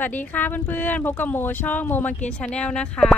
วัสดีค่ะเพื่อนๆ พบกับโมช่องโมมากินชาแนลนะคะ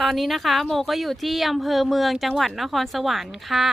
ตอนนี้นะคะโมก็อยู่ที่อำเภอเมืองจังหวัดนครสวรรค์ค่ะ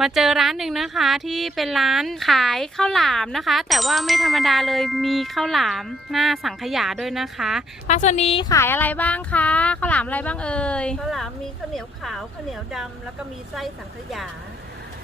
มาเจอร้านหนึ่งนะคะที่เป็นร้านขายข้าวหลามนะคะ แต่ว่าไม่ธรรมดาเลยมีข้าวหลามหน้าสังขยาด้วยนะคะป้าส่วนนี้ขายอะไรบ้างคะข้าวหลามอะไรบ้างเอ่ยข้าวหลามมีข้าวเหนียวขาวข้าวเหนียวดำแล้วก็มีไส้สังขยา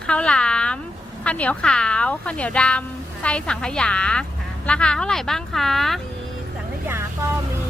ข้าวหลามข้าวเหนียวขาวข้าวเหนียวดำไส้สังขยาค่ะราคาเท่าไหร่บ้างคะ มีสังขยาก็มี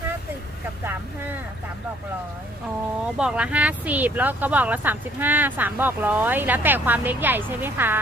ห้าสิบกับสามห้าสาม บอกร้อยอ๋อบอกละห้าสิบแล้วก็บอกละสามสิบห้าสามบอกร้อยแล้วแต่ความเล็กใหญ่ใช่ไหมคะ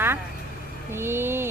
นี่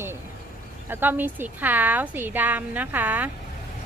แล้วก็มีสีขาวสีดำนะคะ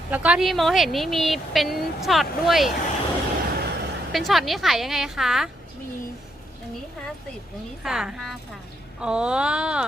แล้วก็ที่โมเห็นนี่มีเป็นช็อตด้วย เป็นช็อตนี่ขายยังไงคะ มีอย่างนี้ห้าสิบอย่างนี้ค่ะสามห้าค่ะ อ๋อ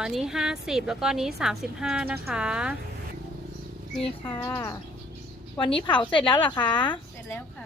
อันนี้ห้าสิบแล้วก็อันนี้สามสิบห้านะคะ นี่ค่ะ วันนี้เผาเสร็จแล้วเหรอคะ เสร็จแล้วค่ะ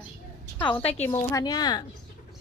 เผาตั้งแต่กี่โมงคะเนี่ย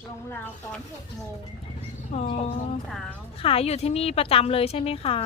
ลงราวตอนหกโมงอ๋อ หกโมงเช้าขายอยู่ที่นี่ประจำเลยใช่ไหมคะ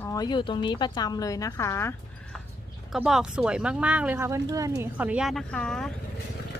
อ๋อ อยู่ตรงนี้ประจำเลยนะคะ ก็บอกสวยมากๆเลยค่ะเพื่อนๆนี่ ขออนุญาตนะคะ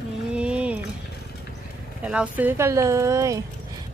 นี่ เดี๋ยวเราซื้อกันเลย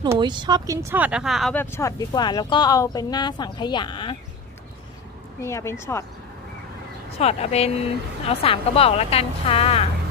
หนูชอบกินช็อตอะค่ะ เอาแบบช็อตดีกว่า แล้วก็เอาเป็นหน้าสังขยา นี่เอาเป็นช็อต ช็อตเอาเป็น เอาสามกระบอกละกันค่ะมีข้าว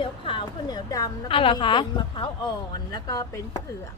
เหนียวขาวข้าวเหนียวดำแล้วก็อะเหรอมีคะ เป็นมะพร้าวอ่อนแล้วก็เป็นเผือก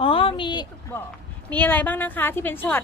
อ๋อมีทุกบอกมีอะไรบ้างนะคะที่เป็นช็อต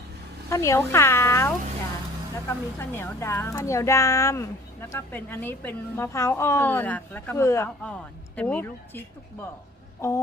ข้าวเหนียวขาวจ้ะแล้วก็มีข้าวเหนียวดำข้าวเหนียวดำแล้วก็เป็นอันนี้เป็นมะพร้าวอ่อเผืนอกแล้วก็เผืมะอกพร้าวอ่อนแต่โอ้ มีลูกชิดทุกบอกอ๋อ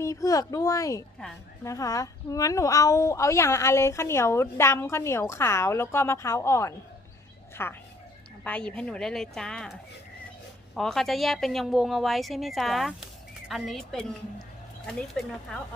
มีเผือกด้วยค่ะอันนี้เป็นอันนี้เป็นมะพร้าวอ่อนแล้วก็ อ๋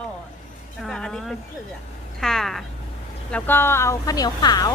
ออัอันนี้เป็นเผือกค่ะ แล้วก็เอาข้าวเหนียวขาว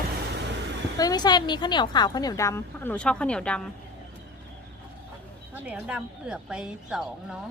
เฮ้ยไม่ใช่มีข้าวเหนียวขาวข้าวเหนียวดำหนูชอบข้าวเหนียวดำข้าวเหนียวดำเผือกไปสองเนาะ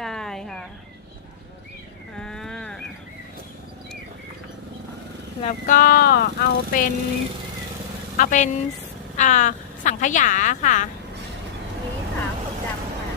ได้ค่ะอ่าแล้วก็เอาเป็น เอาเป็นอ่าสังขยาค่ะ มีขาวกับดำค่ะ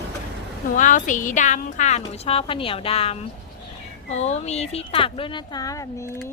หนูเอาสีดำค่ะ หนูชอบข้าวเหนียวดำโอ้มีที่ตักด้วยนะจ๊ะแบบนี้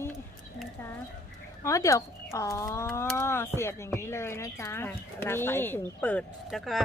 นะจ๊ะอ๋อเดี๋ยวอ๋อเสียบอย่างนี้เลยนะจ๊ะค่ะเวลาไปถึงเปิดแล้วก็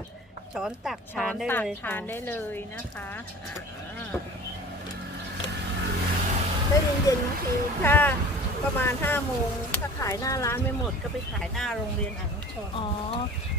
ช้อนตักช้อทานนได้ตัเลกยทานได้เลยนะคะอ่าได้เย็นๆบางทีถ้าประมาณห้าโมงถ้าขายหน้าร้านไม่หมดก็ไปขายหน้าโรงเรียนอนุชนอ๋อ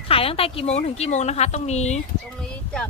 ขายตั้งแต่กี่โมงถึงกี่โมงนะคะ ตรงนี้ ตรงนี้จาก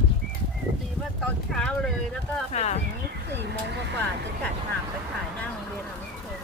ดีว่าตอนเช้าเลยแล้วก็ไปค่ะถึงสี่โมงกว่าๆจะจัดหางไปขายหน้าโรงเรียนอนุชน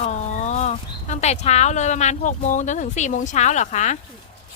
อ๋อ ตั้งแต่เช้าเลยประมาณหกโมงจนถึงสี่โมงเช้าเหรอคะ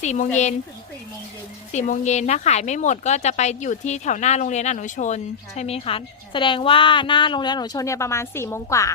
สี่โมงเย็นถึงสี่โมงเย็นสี่โมงเย็นถ้าขายไม่หมดก็จะไปอยู่ที่แถวหน้าโรงเรียนอนุชนค่ะใช่ไหมคะ แสดงว่าหน้าโรงเรียนอนุชนเนี่ยประมาณสี่โมงกว่า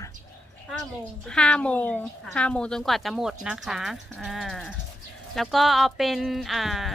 ห้าโมงไปถึห้าโมงค่ะห้าโมงจนกว่าจะหมดนะคะอ่าแล้วก็เอาเป็นอ่า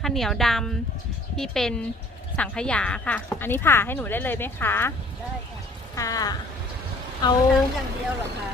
ข้าวเหนียวดำที่เป็น สังขยาค่ะ อันนี้ผ่าให้หนูได้เลยไหมคะ ได้ค่ะค่ะ เอาทำอย่างเดียวเหรอคะ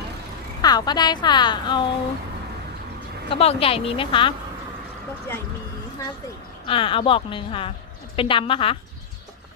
ขาวก็ได้ค่ะ เอากระบอกใหญ่มีไหมคะพวกใหญ่มีห้าสิบอ่า เอาบอกหนึ่งค่ะ เป็นดำปะคะ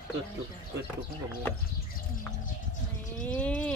เปิดจุกเปิดจุกของผมเลยนี่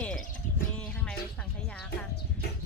นี่ข้างในเป็นสังขยาค่ะ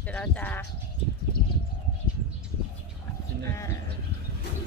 เดี๋ยวเราจะอ่า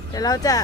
เดี๋ยวเราจะ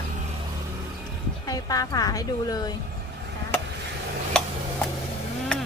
ให้ป้าผ่าให้ดูเลยนะอืม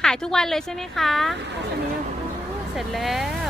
ขายทุกวันเลยใช่ไหมคะอันนี้เสร็จแล้ว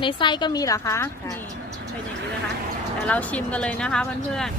ในไส้ก็มีเหรอคะนี่เป็นอย่างนี้นะคะเดี๋ยวเราชิมกันเลยนะคะเพื่อน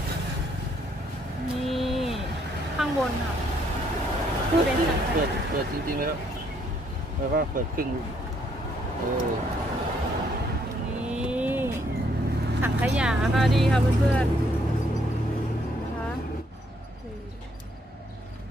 ๆนี่ข้างบนค่ะ เปิดเปิดเปิดจริงๆเลยครับแปลว่าเปิดครึ่งโอ้นี่สังขยาค่ะดีค่ะเพื่อนๆนะคะ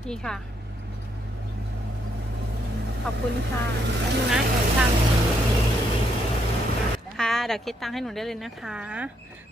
นี่ค่ะ ขอบคุณค่ะแล้วนึงนะเอ๋ตังค่ะเดี๋ยวคิดตังค์ให้หนูได้เลยนะคะ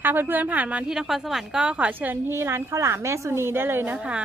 ถ้าเพื่อนๆผ่านมาที่นครสวรรค์ก็ขอเชิญที่ร้านข้าวหลามแม่สุนีได้เลยนะคะ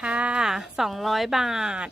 ค่ะสองร้อยบาท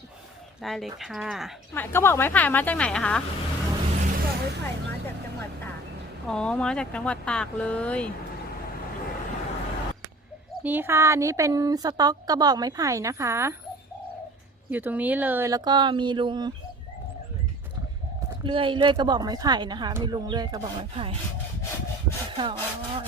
ได้เลยค่ะหมายก็บอกไม้ไผ่มาจากไหนอะคะบอกไม้ไผ่มาจากจังหวัดตาก อ๋อ มาจากจังหวัดตากเลย นี่ค่ะ นี่เป็นสต็อกกระบอกไม้ไผ่นะคะ อยู่ตรงนี้เลย แล้วก็มีลุงเลื่อยเลื่อยกระบอกไม้ไผ่นะคะ มีลุงเลื่อยกระบอกไม้ไผ่อ๋อ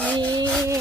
นี่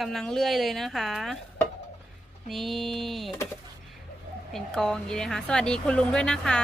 กำลังเลื่อยเลยนะคะ นี่ เป็นกองอย่างนี้เลยค่ะ สวัสดีคุณลุงด้วยนะคะ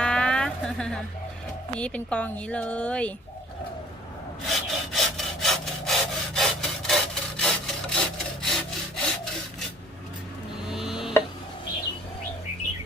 นี่เป็นกองอย่างนี้เลย นี่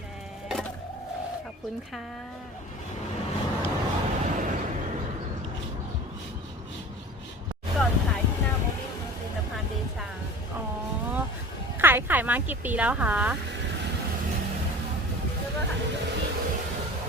แล้ว ขอบคุณค่ะ ก่อนขายที่หน้าโมเดลมันเป็นสะพานเดชา อ๋อ ขายขายมากี่ปีแล้วคะแล้วก็ขายที่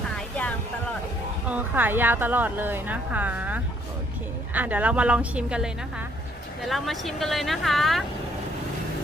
ขายยางตลอดอ๋อขายยาวตลอดเลยนะคะ โอเค อะเดี๋ยวเรามาลองชิมกันเลยนะคะ เดี๋ยวเรามาชิมกันเลยนะคะ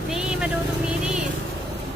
นี่มาดูตรงนี้ดิ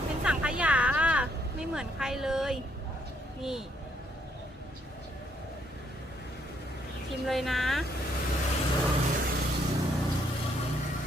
เป็นสังขยาค่ะไม่เหมือนใครเลย นี่ ชิมเลยนะ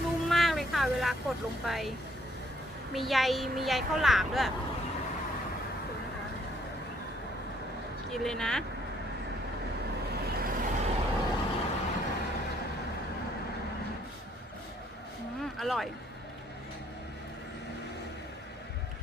นุ่มมากเลยค่ะ เวลากดลงไป มีใยมีใยข้าวหลามด้วยกินเลยนะอร่อย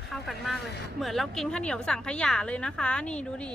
เข้ากันมากเลยค่ะ เหมือนเรากินข้าวเหนียวสั่งขยาเลยนะคะ นี่ดูดิ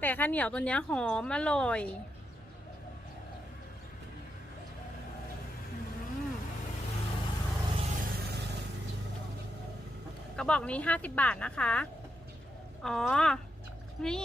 แต่ข้าวเหนียวตัวนี้หอมอร่อยอืม กระบอกนี้ห้าสิบบาทนะคะ อ๋อ นี่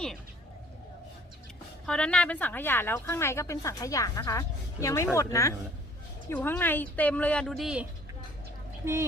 พอด้านหน้าเป็นสังขยาแล้วข้างในก็เป็นสังขยานะคะ ยังไม่หมดนะ อยู่ข้างในเต็มเลยอะดูดิ นี่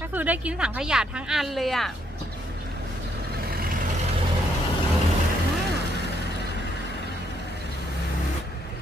ก็คือได้กินสังขยาทั้งอันเลยอะ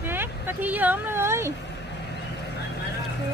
เอ๊ะกะทิเยิ้มเลยโอ้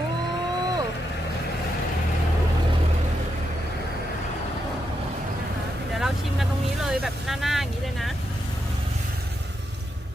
เดี๋ยวเราชิมกันตรงนี้เลยแบบหน้าๆอย่างนี้เลยนะ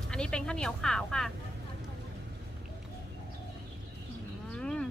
อันนี้เป็นข้าวเหนียวขาวค่ะอืม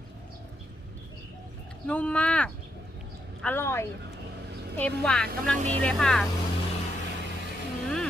นุ่มมาก อร่อยเค็มหวานกำลังดีเลยค่ะอืม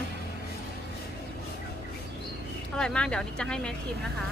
อร่อยมากเดี๋ยวนี้จะให้แม็กชิมนะคะ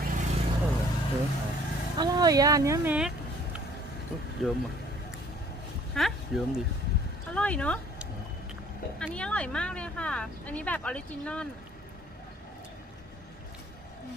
เออเอออร่อยอะอันเนี้ยแม็กเยิ้มอะฮะ เยิ้มดิ อร่อยเนาะ อันนี้อร่อยมากเลยค่ะ อันนี้แบบออริจินอลอื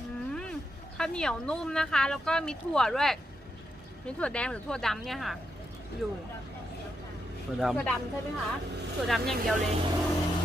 มข้าวเหนียวนุ่มนะคะ แล้วก็มีถั่วด้วย มีถั่วแดงหรือถั่วดำเนี่ยค่ะ อยู่ตัวถั่วดำดำใช่ไหมคะ ถั่วดำอย่างเดียวเลย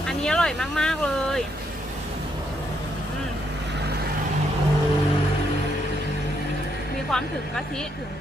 อันนี้อร่อยมาก ๆ เลยอืมมีความถึงกะทิถึง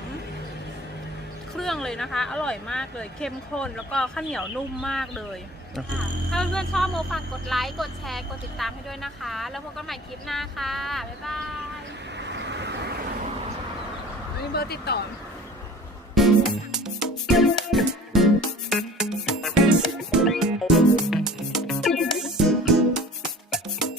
เครื่องเลยนะคะ อร่อยมากเลย เข้มข้น แล้วก็ข้าวเหนียวนุ่มมากเลยนะค่ะ ถ้าเพื่อนๆชอบโมฝากกดไลค์ กดแชร์ กดติดตามให้ด้วยนะคะ แล้วพบกันใหม่คลิปหน้าค่ะ บ๊ายบาย มีเบอร์ติดต่อ